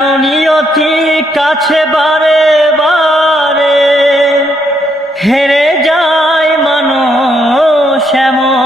নিয়তি কাছে বারে বারে। হেরে যায় মানুষ এমন।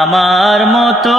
আমার মতো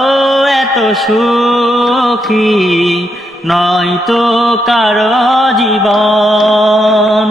এত সুখী নয়তো কারও জীবন।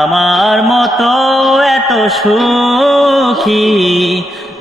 আমার মতো এত সুখী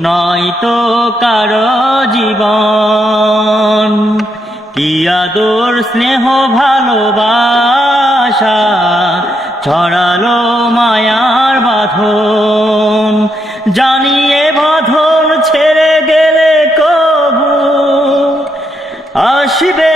নয়তো কারও জীবন। কি স্নেহ, ভালোবাসা ছড়ালো মায়ার বাঁধন। জানিয়ে বাঁধন ছেড়ে গেলে কবু আসবে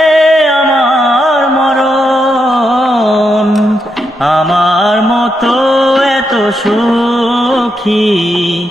আমার মরণ। আমার মতো এত সুখী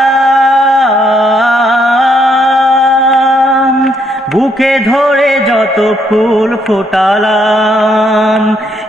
বুকে ধরে যত ফুল ফোটালাম,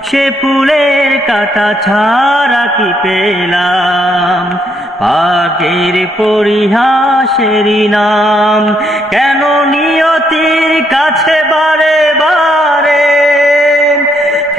সে ফুলের কাটা ছাড়া কি পেলাম? পাগের পরিহাসের নাম কেন নিয়তির কাছে বারে বারে?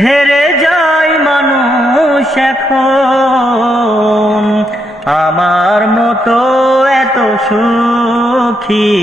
হেরে যায় মানুষ এখন, আমার মতো এত সুখী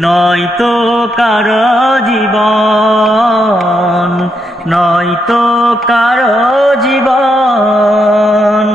নয়তো কারও জীবন নয় তো কারও জীবন।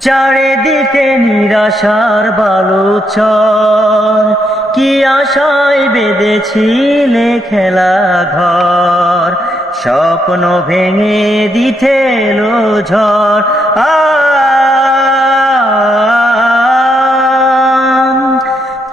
চারিদিকে নিরাশার বালুচর, কি আশায় বেঁধেছিলে খেলা ঘর স্বপ্ন ভেঙে দিতেলো ঝড়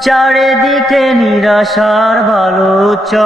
চারিদিকে নিরাশার বালুচর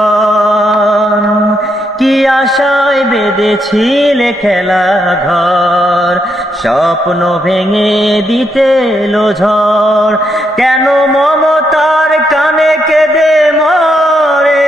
কি আশায় বেঁধেছিলে খেলা ঘর? স্বপ্ন ভেঙে দিতে এলো ঝড়। কেন মমতার কানে কেঁদে মরে?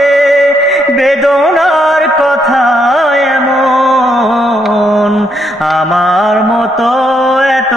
বেদনার কথা এমন। আমার মতো এত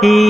সুখী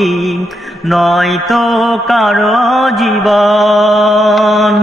নয়তো কারও জীবন।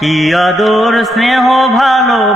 কি আদর, স্নেহ, ভালোবাসা,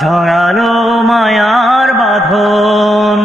ঝরালো মায়ার বাঁধন।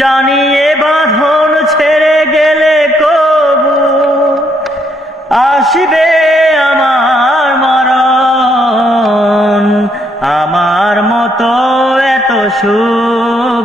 জানিয়ে বাঁধন ছেড়ে গেলে কবু, আসবে আমার মরণ। আমার মতো এত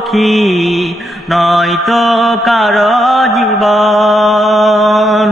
সুখী নয় তো কারও জীবন।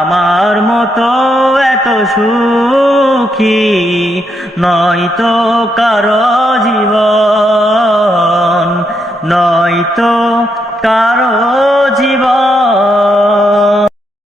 আমার মতো এত সুখী নয় নয়তো কারও জীবন। নয়তো কারও জীবন।